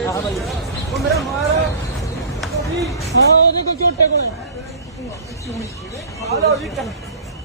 ਉਹ ਮੇਰਾ ਮਾਰ ਹਾਂ ਉਹਦੇ ਕੋਲ ਝੋਟੇ ਕੋਲ ਆ ਲਓ ਜੀ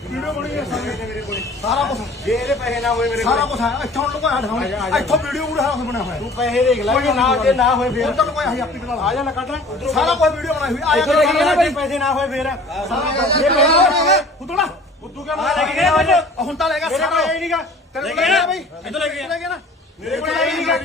ਵੀਡੀਓ ਬਣੀ ਹੈ ਸਾਰੀ ਕੋਲੇ ਸਾਰਾ ਕੁਝ ਜੇ ਇਹਦੇ ਪੈਸੇ ਨਾ। ਹੋਏ ਮੇਰੇ ਸਾਰਾ ਕੁਝ ਹੈ ਇੱਥੋਂ ਲੁਕਾਇਆ ਦਿਖਾਉਣਾ ਇੱਥੋਂ ਵੀਡੀਓ ਪੂਰਾ ਹਾਸ ਬਣਿਆ ਹੋਇਆ ਤੂੰ ਪੈਸੇ ਦੇਖ ਲੈ ਜੇ ਨਾ ਜੇ ਨਾ ਹੋਏ ਫੇਰ ਉੱਧਰ ਹੈ ਆਪਣੀ ਨਾਲ ਆ ਜਾ ਨਾ। ਕੱਢ ਲੈ ਸਾਰਾ ਕੁਝ ਵੀਡੀਓ ਬਣਾਈ ਹੋਈ ਲੈ ਕੇ ਨਾ ਪੈਸੇ ਨਾ ਹੋਏ ਫੇਰ ਇਹ ਮੇਰਾ ਉਤੋੜਾ ਉਦੋਂ ਕਿਆ ਲੈ ਕੇ ਗਿਆ। ਹੁਣ ਤਾਂ ਲੈਗਾ ਮੇਰੇ ਕੋਲ ਆਈ ਨਹੀਂਗਾ ਤੇਰੇ ਲੈ ਕੋਲ ਆਇਆ ਗਿਆ ਬਈ ਇੱਥੋਂ ਲੈ ਗਿਆ। ਲੈ ਗਿਆ ਨਾ ਮੇਰੇ ਕੋਲ ਆਈ ਨਹੀਂਗਾ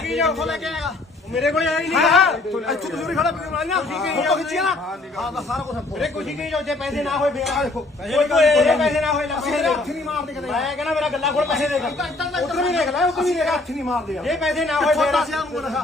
ਕੀ ਜਾ ਉੱਥੋਂ ਲੈ ਕੇ ਆਏਗਾ? ਮੇਰੇ ਕੋਲ ਆਈ ਹਾਂ ਨਹੀਂਗਾ ਇੱਥੋਂ ਤੁਸੀਂ ਖੜਾ ਵੀਡੀਓ ਬਣਾਈ ਨਾ ਫੋਟੋ ਖਿੱਚੀ ਨਾ। ਹਾਂ ਦਾ ਸਾਰਾ ਕੁਝ ਮੇਰੇ ਕੁਝ ਨਹੀਂ ਜੋ ਜੇ ਪੈਸੇ ਨਾ ਹੋਏ ਫੇਰ ਆ ਦੇਖੋ। ਕੋਈ ਕੋਈ ਪੈਸੇ ਨਾ ਹੋਏ ਲੈ ਅਸੀਂ ਪੈਸੇ ਇਹਦੇ ਦੇ। ਹੱਥ ਨਹੀਂ ਮਾਰਦੇ ਕਦੇ। ਮੈਂ ਕਹਿੰਦਾ ਮੇਰਾ ਗੱਲਾਂ ਕੋਲ ਪੈਸੇ ਦੇ ਉਧਰ ਵੀ ਦੇਖ ਲੈ ਉਧਰ ਵੀ ਦੇਖ ਹੱਥ ਨਹੀਂ ਮਾਰਦੇ ਆ ਜੇ ਪੈਸੇ ਨਾ ਹੋਏ ਫੇਰ ਦੱਸਿਆ ਨੂੰ ਦਿਖਾ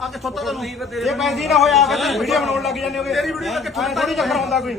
ਆ ਕਿੱਥੋਂ ਤੱਕ ਤੈਨੂੰ? ਜੇ ਪੈਸੇ ਨਾ ਹੋਇਆ ਫਿਰ ਵੀਡੀਓ ਬਣਾਉਣ ਲੱਗ ਜਾਂਦੇ ਹੋਗੇ। ਤੇਰੀ ਵੀਡੀਓ ਕਿੱਥੋਂ ਥੋੜੀ ਚੱਕਰ ਹੁੰਦਾ ਕੋਈ।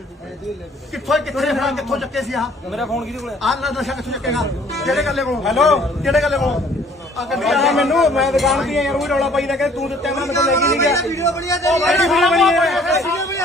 ਕਿੱਥੋਂ ਕਿੱਥੇ ਫੜਾ ਕਿੱਥੋਂ ਚੱਕੇ ਸੀ ਆ? ਮੇਰਾ ਫੋਨ ਕਿਹਦੇ ਕੋਲ ਆ? ਨਾ ਨਸ਼ਾ ਕਿੱਥੋਂ ਚੱਕੇਗਾ? ਕਿਹੜੇ ਗੱਲੇ ਕੋਲ? ਹੈਲੋ? ਕਿਹੜੇ ਗੱਲੇ ਕੋਲ? ਆ ਆ ਮੈਨੂੰ ਮੈਂ ਦੁਕਾਨ ਦੀ ਆ ਯਾਰ ਉਹ ਰੌਲਾ ਪਾਈ ਨਾ ਕਿ ਤੂੰ ਦਿੱਤਾ ਮੈਂ ਮੈਨੂੰ ਲੈ ਕੇ ਨਹੀਂ ਗਿਆ। ਵੀਡੀਓ ਬਣੀਆ ਉਹ ਬੜੀ ਵੀਡੀਓ ਬਣੀ ਹੈ ਵੀਡੀਓ ਬਣੀ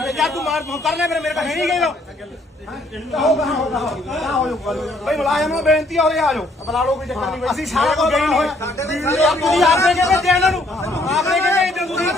ਆ ਜਾਂ ਤੂੰ ਮਾਰ ਕਰ ਲੈ ਫਿਰ ਮੇਰੇ ਕੋਲ ਹੈ ਨਹੀਂ ਗਏ ਲੋ। ਬਈ ਮੁਲਾਜ਼ਮ ਨੂੰ ਬੇਨਤੀ ਆ ਉਰੇ ਆ ਜਾਓ। ਬੁਲਾ ਲਓ ਕੋਈ ਚੱਕਰ ਨਹੀਂ ਅਸੀਂ ਸਾਰਾ ਕੁਝ ਗਏ ਹੋਇਆ। ਤੁਸੀਂ ਆਪਨੇ ਕਿਵੇਂ ਭੇਜਿਆ ਇਹਨਾਂ ਨੂੰ? ਆਪਨੇ ਕਿਵੇਂ ਹੋ ਤੁਸੀਂ?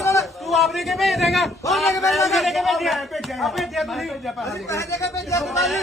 ਤੂੰ ਆਪਨੇ ਕਿਵੇਂ ਭੇਜ ਦੇਗਾ ਕੌਣ ਲੈ ਕੇ ਭੇਜਿਆ? ਭੇਜਿਆ ਭੇਜਿਆ। ਆ ਭੇਜਿਆ ਤੁਸੀਂ ਪੈਸੇ ਦੇ ਕੇ ਭੇਜਿਆ ਤੂੰ ਬਾਈ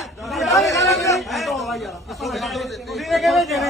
ਤੁਸੀਂ ਲੈ ਕੇ ਭੇਜੇ ਨੇ।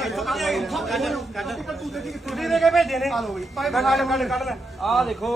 ਤੁਸੀਂ ਲੈ ਕੇ ਭੇਜੇ ਨੇ। ਕੱਢ ਕੱਢ ਕੱਢ ਲੈ। ਆ ਦੇਖੋ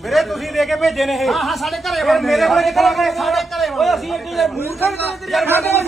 ਮੇਰੇ ਤੁਸੀਂ ਦੇ ਕੇ ਭੇਜੇ ਨੇ ਇਹ। ਹਾਂ ਹਾਂ ਸਾਡੇ ਘਰੇ ਮੇਰੇ ਕੋਲ ਕਿੱਥੇ ਲੱਗੇ ਸਾਡੇ ਘਰੇ ਓਏ ਅਸੀਂ ਯਾਰ ਮੂਰਖ ਯਾਰ ਮੈਂ ਤਾਂ ਮੂਰਖ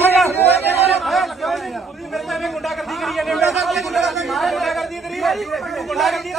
ਤੁਸੀਂ ਮੇਰੇ ਤੇ ਐਵੇਂ ਗੁੰਡਾ ਕਰਦੀ ਕਰੀ ਜਾਂਦੇ ਹੋ ਗੁੰਡਾ ਕਰਦੀ ਤੇਰੀ ਗੁੰਡਾ ਕਰਦੀ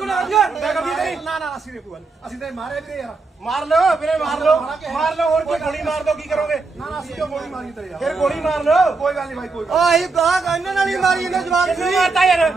ਕਰਦੀ ਤੇਰੀ। ਨਾ ਨਾ ਅਸੀਂ ਦੇਖੋ ਅਸੀਂ ਤਾਂ ਮਾਰੇ ਵੀਰੇ ਯਾਰ। ਮਾਰ ਲਓ ਵੀਰੇ ਮਾਰ ਲਓ। ਮਾਰ ਲਓ। ਹੋਰ ਕੀ ਗੋਲੀ ਮਾਰ ਦੋ ਕੀ ਕਰੋਗੇ? ਨਾ ਨਾ ਅਸੀਂ ਕਿਉਂ ਗੋਲੀ ਮਾਰੀ ਤੇਰੇ ਯਾਰ? ਫਿਰ ਗੋਲੀ ਮਾਰ ਲਓ। ਕੋਈ ਗੱਲ ਨਹੀਂ ਭਾਈ ਕੋਈ ਆਹੀ ਗਾਹ ਇਹਨਾਂ ਨਾਲ ਹੀ ਮਾਰੀ ਇਹਨਾਂ ਜਵਾਬ ਕਿੰਨੂੰ ਮਾਰਤਾ ਯਾਰ?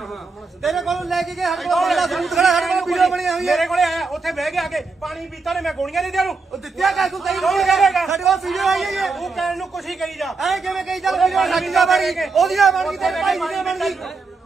ਤੇਰੇ ਕੋਲੋਂ ਲੈ ਕੇ ਗਏ ਸਾਡੇ ਕੋਲ ਬੜਾ ਸਬੂਤ ਖੜਾ ਸਾਡੇ ਕੋਲ ਵੀਡੀਓ ਬਣੀ ਹੋਈ ਹੈ ਮੇਰੇ ਕੋਲੇ ਆਇਆ ਉੱਥੇ ਬਹਿ ਕੇ ਆ ਕੇ ਪਾਣੀ ਪੀਤਾ ਨੇ ਮੈਂ ਗੋਲੀਆਂ ਨਹੀਂ ਦਿਆਂ ਨੂੰ ਉਹ ਦਿੱਤਿਆ ਕਾ ਤੂੰ ਤੇਰੀ ਕੌਣ ਕਹੇਗਾ? ਸਾਡੇ ਕੋਲ ਵੀਡੀਓ ਆਈ ਹੈ ਤੂੰ ਕਹਿਣ ਨੂੰ ਕੁਛ ਹੀ ਕਹੀ ਜਾ। ਐ ਕਿਵੇਂ ਕਹੀ ਚੱਲ ਵੀਡੀਓ ਸਾਡੀ ਨਾ ਬਣੀ। ਉਹਦੀ ਨਾ ਬਣ ਗਈ ਤੇਰੇ ਭਾਈ ਦੀ ਨਾ ਬਣ ਗਈ।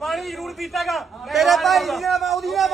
ਪਾਣੀ ਜ਼ਰੂਰ ਪੀਤਾਗਾ ਤੇਰੇ ਭਾਈ ਦੀ ਉਹਦੀ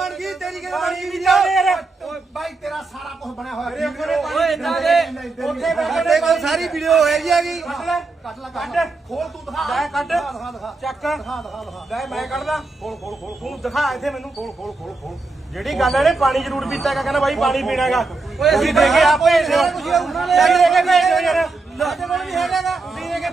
ਬਣ ਗਈ ਤੇਰੀ ਕਿਵੇਂ ਬਣ ਗਈ ਨੇ ਯਾਰ ਓਏ ਬਾਈ ਤੇਰਾ ਸਾਰਾ ਕੁਝ ਬਣਿਆ ਹੋਇਆ। ਮੇਰੇ ਕੋਲੇ ਵੀਡੀਓ। ਪਾਣੀ ਪੀਤਾ ਨੇ ਉੱਥੇ ਸਾਡੇ ਕੋਲ ਸਾਰੀ ਵੀਡੀਓ ਹੈਗੀ ਹੈਗੀ। ਲੈ ਕੱਟ ਲਾ ਕੱਢ ਖੋਲ ਤੂੰ ਦਿਖਾ। ਲੈ ਦਿਖਾ ਚੱਕ। ਦਿਖਾ ਦਿਖਾ ਲੈ ਮੈਂ ਕੱਢਦਾ ਖੋਲ ਖੋਲ ਖੋਲ ਤੂੰ ਦਿਖਾ ਇੱਥੇ ਮੈਨੂੰ। ਖੋਲ ਖੋਲ ਖੋਲ ਖੋਲ। ਜਿਹੜੀ ਗੱਲ ਹੈ ਨੇ ਪਾਣੀ ਜ਼ਰੂਰ ਪੀਤਾ ਹੈਗਾ ਕਹਿੰਦਾ ਬਾਈ ਪਾਣੀ ਪੀਣਾਗਾ ਤੁਸੀਂ ਦੇ ਕੇ ਆਪ ਭੇਜ ਦਿਓ। ਤੁਸੀਂ ਦੇ ਕੇ ਭੇਜ ਦਿਓ ਯਾਰ। ਸਾਡੇ ਕੋਲ ਵੀ ਹੈਗਾਗਾ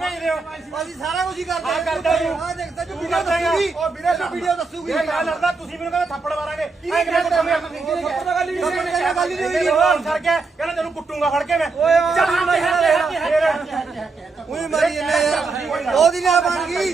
ਤੁਸੀਂ ਦੇ ਕੇ ਭੇਜ ਦਿਓ ਅਸੀਂ ਸਾਰਾ ਕੁਝ ਹੀ ਕਰਦੇ ਆਹ ਕਰਦਾ ਤੂੰ। ਆ ਦੇਖ ਤੈਨੂੰ ਤੂੰ ਵੀਡੀਓ। ਦੱਸੂਗੀ। ਉਹ ਵੀਰੇ ਤੈਨੂੰ ਵੀਡੀਓ ਦੱਸੂਗੀ। ਇਹ ਗੱਲ ਲੜਦਾ ਤੁਸੀਂ ਮੈਨੂੰ ਕਹਿੰਦੇ ਥੱਪੜ ਮਾਰਾਂਗੇ। ਐ ਕਿਵੇਂ ਕੁੱਟੋਗੇ ਤੁਸੀਂ ਥੱਪੜ ਗੱਲ ਹੀ ਨਹੀਂ ਹੋਈ, ਗੱਲ ਹੀ ਨਹੀਂ ਹੋਈ। ਸਰ ਕੇ ਕਹਿੰਦਾ ਤੈਨੂੰ ਕੁੱਟੂਗਾ ਫੜ ਕੇ ਮੈਂ। ਚੱਲ ਉਹੀ ਮਾਰੀ ਜੰਨੇ ਯਾਰ। ਉਹਦੀ ਨਾ ਬਣ ਗਈ।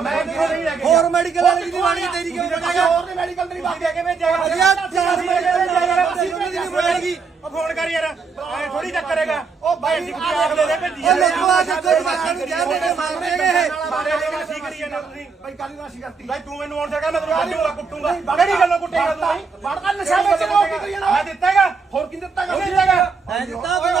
ਹੋਰ ਮੈਡੀਕਲ ਵਾਲੀ ਦੀ ਬਣ ਗਈ ਤੇਰੀ ਕਿਉਂ? ਬਣ ਗਈ ਹੋਰ ਨਹੀਂ ਮੈਡੀਕਲ ਨਹੀਂ ਬਾਕੀ ਦੇ ਕੇ ਭੇਜਿਆ ਵਧੀਆ ਚਾਰ ਅਸੀਂ ਉਹਨਾਂ ਦੀ ਨਹੀਂ ਬਣਾਏਗੀ ਉਹ ਫੋਨ ਕਰ ਯਾਰ। ਐ ਥੋੜੀ ਚੱਕਰ ਹੈਗਾ। ਉਹ ਬਾਈ ਅਗਲੇ ਦੇ ਭੇਜੀ ਉਹ ਲੋਕੋ ਆ। ਕੇ ਕੋਈ ਜਵਾਕਾਂ ਨੂੰ ਕਹਿ ਦੇ ਕੇ ਮਾਰਨੇ ਗਏ ਮਾਰੇ ਦੇ ਕੇ ਠੀਕ ਕਰੀ ਜਾਂਦੇ ਤੁਸੀਂ ਬਾਈ ਕਾਲੀ ਰਾਸ਼ੀ ਕਰਤੀ ਬਾਈ ਤੂੰ ਮੈਨੂੰ ਆਉਣ ਸਕਦਾ ਮੈਂ ਤੈਨੂੰ ਕੱਢੂਗਾ ਕੁੱਟੂਗਾ। ਕਿਹੜੀ ਗੱਲੋਂ ਕੁੱਟੇਗਾ ਤੂੰ? ਵੜਦਾ ਨਸ਼ਾ ਵਿੱਚ ਉਹ ਕੀ ਕਰੀ ਜਾਣਾ ਮੈਂ ਦਿੱਤਾਗਾ? ਹੋਰ ਕੀ ਦਿੱਤਾ ਉਹ ਦਿੱਤਾਗਾ ਐ ਦਿੱਤਾ ਅਗਲਾ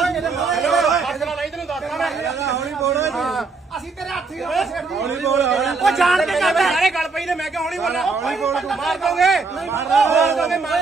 ਨਹੀਂ ਤੈਨੂੰ ਦੱਸਦਾ ਮੈਂ। ਹੌਲੀ ਬੋਲੋ ਅਸੀਂ ਤੇਰੇ ਹੱਥ ਹੀ ਹੌਲੀ ਬੋਲ ਉਹ ਜਾਣ ਕੇ ਕਰਦਾ। ਸਾਰੇ ਗੱਲ ਪਈ ਨੇ ਮੈਂ ਕਿਉਂ ਹੌਲੀ ਬੋਲਣਾ ਮਾਰ ਦੋਗੇ? ਮਾਰ ਦੋਗੇ ਮਾਰ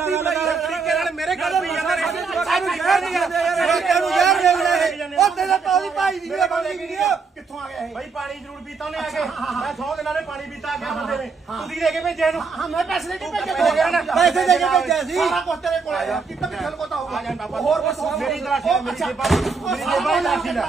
ਦੋਗੇ। ਤਰੀਕੇ ਨਾਲ ਮੇਰੇ ਗੱਲ ਪਈ ਜਾਂਦੇ ਨੇ ਸਾਨੂੰ ਯਾਰ ਨਹੀਂ ਲੋਕਾਂ ਨੂੰ ਯਾਰ ਦੇ ਉਹ ਤੇਰਾ ਤਾਂ ਉਹਦੀ ਭਾਈ ਦੀ ਵੀ ਬਣ ਗਈ ਵੀਡੀਓ ਕਿੱਥੋਂ ਆ ਗਿਆ ਇਹ? ਬਾਈ ਪਾਣੀ ਜ਼ਰੂਰ ਪੀਤਾ ਉਹਨੇ ਆ ਕੇ। ਮੈਂ ਸੌ ਦਿਨਾਂ ਨੇ ਪਾਣੀ ਪੀਤਾ ਆ ਗਿਆ ਬੰਦੇ ਨੇ ਤੁਸੀਂ ਦੇ ਕੇ ਭੇਜਿਆ ਇਹਨੂੰ ਹਾਂ ਮੈਂ ਪੈਸੇ ਦੇ ਕੇ ਭੇਜੇ ਹੋ ਗਿਆ ਨਾ ਪੈਸੇ ਦੇ ਕੇ ਭੇਜਿਆ ਸੀ ਸਾਰਾ ਕੁਝ ਤੇਰੇ ਕੋਲ ਆਇਆ ਕਿੰਨਾ ਕਿੱਥੇ ਕੋਤਾ ਹੋਊਗਾ ਹੋਰ ਬਸ ਮੇਰੀ ਤਲਾਸ਼ੀ ਮੇਰੀ ਜੇਬਾਂ ਮੇਰੀ ਜੇਬਾਂ ਦੀ ਤਲਾਸ਼ੀ ਲੈ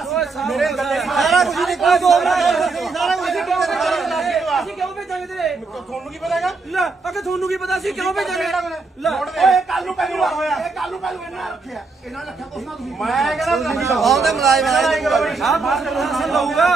ਮੇਰੇ ਗੱਲੇ ਸਾਰਾ ਕੁਝ ਨਹੀਂ ਕੋਈ ਰਿਹਾ ਸਾਰਾ ਕੁਝ ਤੇਰੇ ਕੋਲ ਅਸੀਂ ਕਿਉਂ ਭੇਜਾਂਗੇ ਤੇਰੇ ਤੁਹਾਨੂੰ ਕੀ ਪਤਾ ਹੈਗਾ ਲੈ ਅਗੇ ਤੁਹਾਨੂੰ ਕੀ ਪਤਾ ਅਸੀਂ ਕਿਉਂ ਭੇਜਾਂਗੇ ਦੇ ਓਏ ਕੱਲ ਨੂੰ ਪਹਿਲੂ ਹੋਇਆ ਇਹ ਕੱਲ ਨੂੰ ਪਹਿਲੂ ਇਹਨਾਂ ਰੱਖਿਆ ਇਹਨਾਂ ਰੱਖਿਆ ਕੁਛ ਨਾ ਤੁਸੀਂ ਮੈਂ ਕਹਿੰਦਾ ਆਉਂਦੇ ਨੇ ਆਹ ਬਾਤ ਹਾਸਲ ਹੋਊਗਾ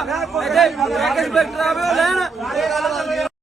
ਇੱਥੇ ਇੱਕ ਇੰਸਪੈਕਟਰ ਆਵੇ ਲੈਣ